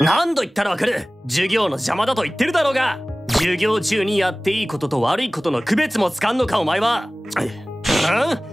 何度言ったらわかる？授業の邪魔だと言ってるだろうが。授業中にやっていいことと悪いことの区別もつかんのかお前は。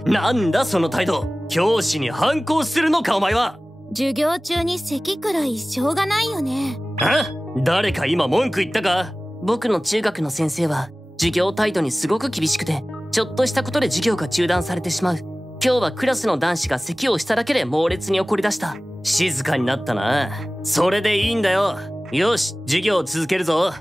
んなんだその態度？教師に反抗するのかお前は。授業中に席くらいしょうがないよね。あ誰か今文句言ったか？僕の中学の先生は授業態度にすごく厳しくてちょっとしたことで授業が中断されてしまう。今日はクラスの男子が咳をしただけで猛烈に怒り出した静かになったな。それでいいんだよ。よし授業を続けるぞ。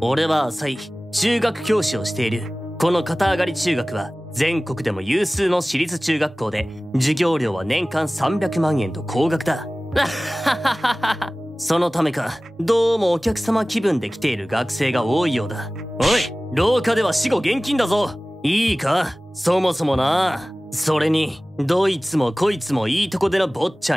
俺は浅井中学教師をしている。この肩上がり中学は全国でも有数の私立中学校で授業料は年間300万円と高額だ。そのためかどうもお客様気分で来ている学生が多いようだ。おい廊下では死後現金だぞ。いいか？そもそもな。それにどいつもこいつもいいとこでの坊ちゃ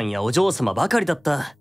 んやお嬢様ばかりだった。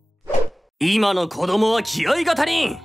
今の子供は気合が足りん。今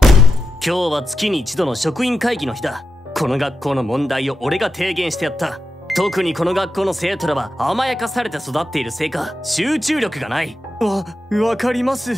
日は月に一度の職員会議の日だ。この学校の問題を俺が提言してやった。特にこの学校の生徒らは甘やかされて育っているせいか集中力がない。わ、わかります。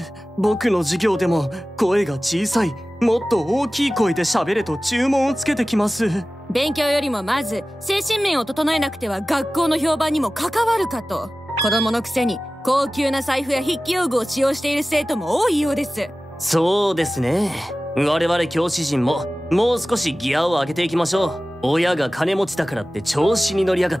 僕の授業でも声が小さい。もっと大きい声で喋れと注文をつけてきます。勉強よりもまず精神面を整えなくては学校の評判にも関わるかと。子供のくせに高級な財布や筆記用具を使用している生徒も多いようです。そうですね。我々教師陣ももう少しギアを上げていきましょう。親が金持ちだからって調子に乗りやがっ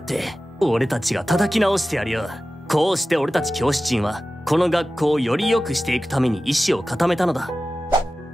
て。俺たちが叩き直してやるよ。こうして俺たち教師陣はこの学校をより良くしていくために意志を固めたのだ。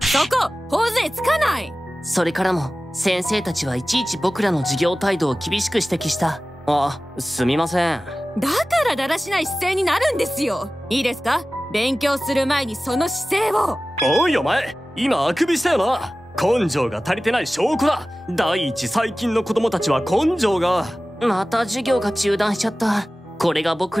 そこ頬杖つかない。それからも先生たちはいちいち僕らの授業態度を厳しく指摘した。あすみません。だからだらしない姿勢になるんですよ。いいですか？勉強する前にその姿勢を。おいお前。今あくびしたよな。根性が足りてない証拠だ。第一最近の子供たちは根性が。また授業が中断しちゃった。これが僕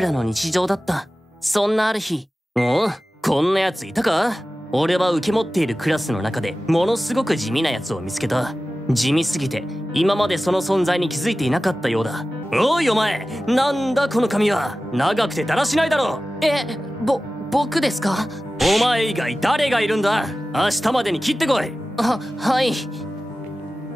らの日常だった。そんなある日。おこんなやついたか？俺は受け持っているクラスの中でものすごく地味なやつを見つけた地味すぎて今までその存在に気づいていなかったようだ。おいお前なんだこの髪は？長くてだらしないだろえぼ僕ですか？お前以外誰がいるんだ？明日までに切ってこい。ははい。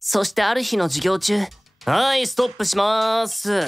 そしてある日の授業中。はいストップします。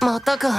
またか。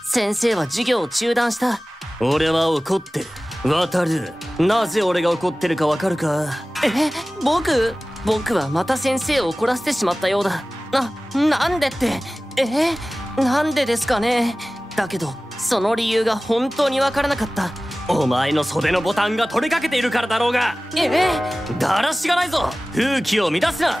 先生は授業を中断した。俺は怒ってる。渡る。なぜ俺が怒ってるかわかるか？え僕？僕はまた先生を怒らせてしまったようだ。ななんでって。えなんでですかね。だけどその理由が本当にわからなかった。お前の袖のボタンが取れかけているからだろうが。ええ？だらしがないぞ。風紀を乱すな。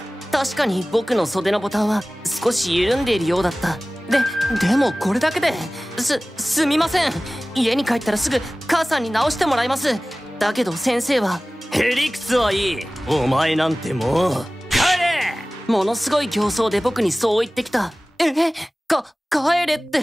確かに僕の袖のボタンは少し緩んでいるようだった。ででもこれだけですすみません。家に帰ったらすぐ母さんに直してもらいます。だけど先生はへりくつはいい。お前なんてもう。帰れものすごい競争で僕にそう言ってきた。えか帰れって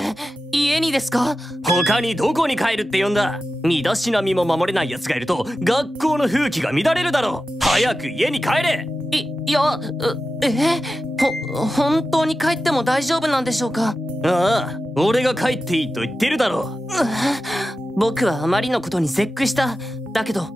家にですか？他にどこに帰るって呼んだ。身だしなみも守れない奴がいると学校の風紀が乱れるだろう。早く家に帰れ。いいやえほ本当に帰っても大丈夫なんでしょうか？ああ俺が帰っていいと言ってるだろう僕はあまりのことに絶句した。だけど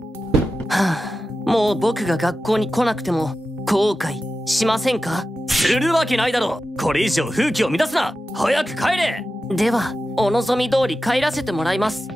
はあ。もう僕が学校に来なくても後悔しませんか？するわけないだろこれ以上風紀を乱すな。早く帰れ。ではお望み通り帰らせてもらいます。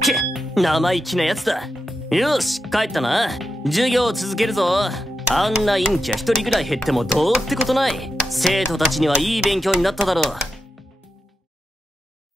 け生意気なやつだ。よし帰ったな。授業を続けるぞ。あんな陰キャ一人ぐらい減ってもどうってことない。生徒たちにはいい勉強になっただろう。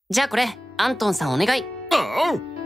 じゃあこれアントンさんお願い。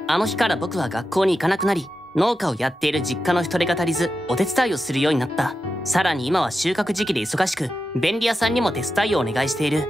あの日から僕は学校に行かなくなり農家をやっている実家の人手が足りずお手伝いをするようになった。さらに今は収穫時期で忙しく便利屋さんにも手伝いをお願いしている。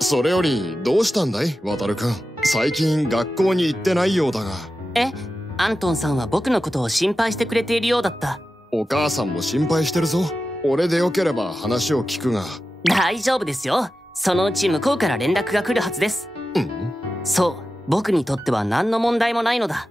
それよりどうしたんだい渡るくん。最近学校に行ってないようだが。えアントンさんは僕のことを心配してくれているようだった。お母さんも心配してるぞ。俺でよければ話を聞くが。大丈夫ですよ。そのうち向こうから連絡が来るはずです。うん。そう。僕にとっては何の問題もないのだ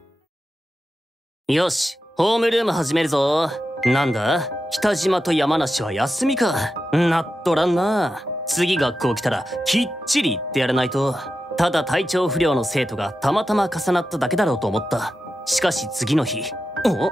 よしホームルーム始めるぞ。なんだ北島と山梨は休みか。なっとらんな。次学校来たらきっちり言ってやらないと。ただ体調不良の生徒がたまたま重なっただけだろうと思った。しかし次の日お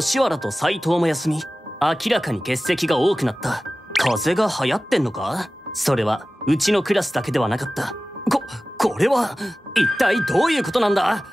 吉原と斎藤も休み。明らかに欠席が多くなった。風邪が流行ってんのか？それはうちのクラスだけではなかった。ここれは一体どういうことなんだ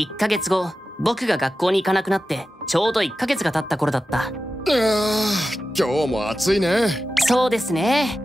？1ヶ月後僕が学校に行かなくなってちょうど1ヶ月が経った頃だった。うー今日も暑いね。そうですね。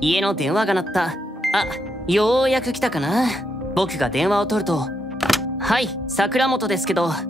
家の電話が鳴った。あようやく来たかな。僕が電話を取るとはい桜本ですけど。助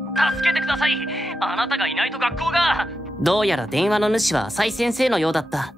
けてください。あなたがいないと学校が。どうやら電話の主は浅井先生のようだった。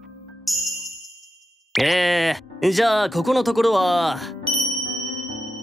えー、じゃあここのところは？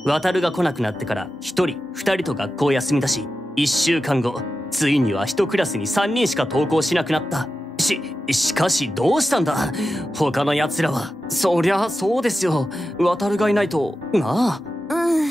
渡るが来なくなってから1人2人と学校休みだし1週間後ついには1クラスに3人しか登校しなくなった。ししかしどうしたんだ？他の奴らはそりゃそうですよ。渡るがいないとなあ？うん。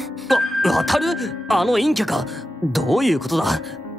わ渡る？あの陰キャか？どういうことだ？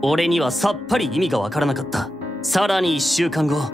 俺にはさっぱり意味がわからなかった。さらに1週間後。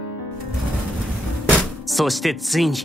そしてついに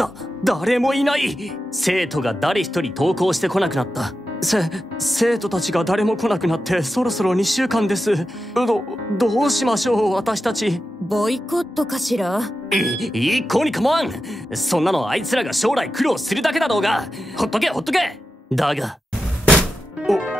だ誰もいない。生徒が誰一人登校してこなくなった。せ生徒たちが誰も来なくなってそろそろ2週間です。どどうしましょう私たち。ボイコットかしら？い一向に構わん。そんなのあいつらが将来苦労するだけだろうが。ほっとけほっとけ。だが。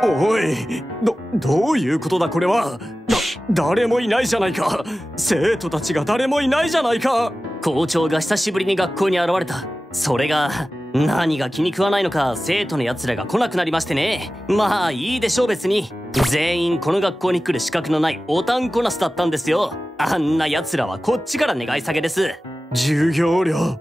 おおい。どどういうことだこれは。だ誰もいないじゃないか。生徒たちが誰もいないじゃないか校長が久しぶりに学校に現れた。それが何が気に食わないのか生徒の奴らが来なくなりましてね。まあいいでしょう別に。全員この学校に来る資格のないオタンコナスだったんですよ。あんな奴らはこっちから願い下げです。授業料。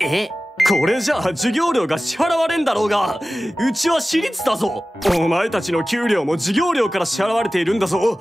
え？これじゃあ授業料が支払われんだろうが。うちは私立だぞ。お前たちの給料も授業料から支払われているんだぞ。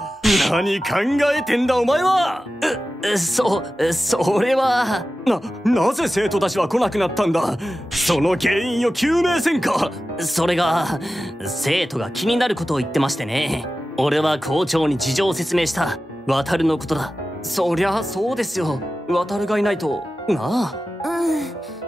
何考えてんだお前は。うそそれは。ななぜ生徒たちは来なくなったんだ？その原因を究明せんか？それが生徒が気になることを言ってましてね。俺は校長に事情を説明した。渡るのことだ。そりゃそうですよ。渡るがいないと。なあ。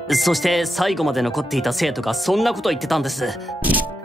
うん。そして最後まで残っていた生徒がそんなこと言ってたんです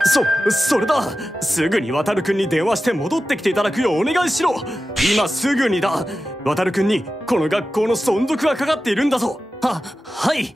そそれだ。すぐに渡るくんに電話して戻ってきていただくようお願いしろ。今すぐにだ。渡るくんにこの学校の存続がかかっているんだぞ。ははい。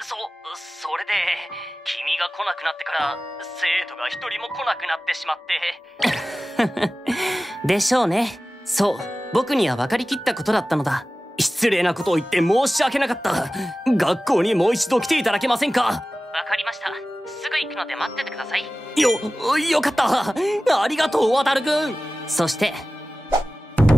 そそれで君が来なくなってから生徒が一人も来なくなってしまって。でしょうね。そう僕には分かりきったことだったのだ。失礼なことを言って申し訳なかった。学校にもう一度来ていただけませんか？わかりましたぐ行くので待っててください。よよかった。ありがとう渡るくんそして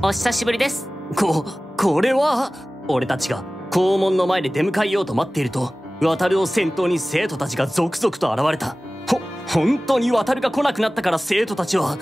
お久しぶりです。ここれは俺たちが校門の前で出迎えようと待っていると渡るを先頭に生徒たちが続々と現れた。ほ本当に渡るが来なくなったから生徒たちは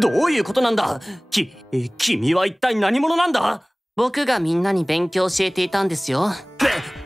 どどういうことなんだ？き君は一体何者なんだ？僕がみんなに勉強を教えていたんですよ。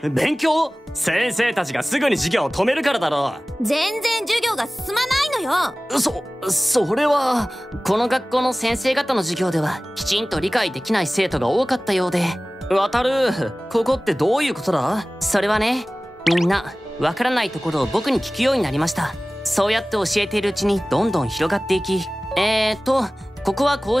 べ勉強？先生たちがすぐに授業を止めるからだろ全然授業が進まないのよ。そそれは？この学校の先生方の授業ではきちんと理解できない生徒が多かったようで。渡る。ここってどういうことだ？それはねみんなわからないところを僕に聞くようになりました。そうやって教えているうちにどんどん広がっていき。えーとここは公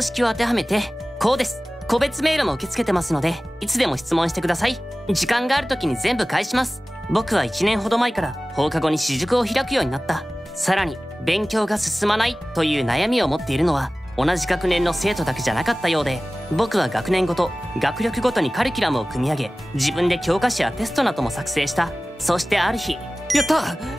式を当てはめてこうです個別メールも受け付けてますのでいつでも質問してください。時間がある時に全部返します。僕は1年ほど前から放課後に私塾を開くようになった。さらに勉強が進まないという悩みを持っているのは同じ学年の生徒だけじゃなかったようで僕は学年ごと学力ごとにカリキュラムを組み上げ自分で教科書やテストなども作成した。そしてある日やった！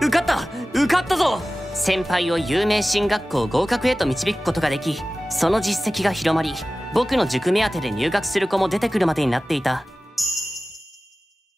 受かった！受かったぞ！先輩を有名進学校合格へと導くことができその実績が広まり僕の塾目当てで入学する子も出てくるまでになっていた。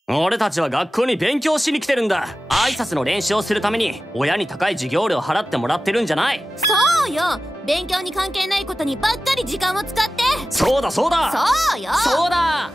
俺たちは学校に勉強しに来てるんだ。挨拶の練習をするために親に高い授業料払ってもらってるんじゃない。そうよ。勉強に関係ないことにばっかり時間を使って。そうだそうだ。そうよ。そうだ。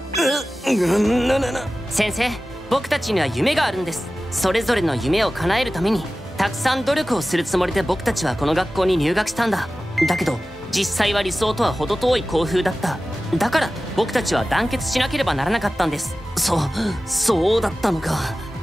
ううんななな先生僕たちには夢があるんですそれぞれの夢を叶えるためにたくさん努力をするつもりで僕たちはこの学校に入学したんだ。だけど実際は理想とは程遠い校風だった。だから僕たちは団結しなければならなかったんです。そそうだったのか。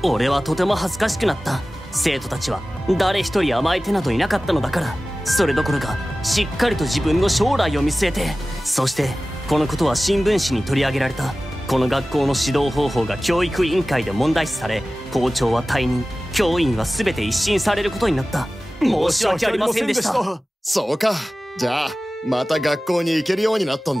俺はとても恥ずかしくなった。生徒たちは誰一人甘えてなどいなかったのだから。それどころかしっかりと自分の将来を見据えてそしてこのことは新聞紙に取り上げられた。この学校の指導方法が教育委員会で問題視され校長は退任教員は全て一新されることになった。申し訳ありませんでした。そうか。じゃあまた学校に行けるようになったん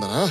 だな。うん。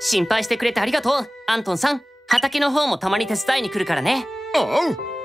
心配してくれてありがとうアントンさん。畑の方もたまに手伝いに来るからね。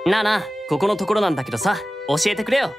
うん。なあなあここのところなんだけどさ教えてくれよ。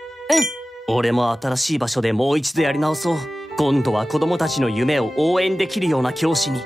うん。俺も新しい場所でもう一度やり直そう。今度は子供たちの夢を応援できるような教師に